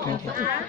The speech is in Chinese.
好的好的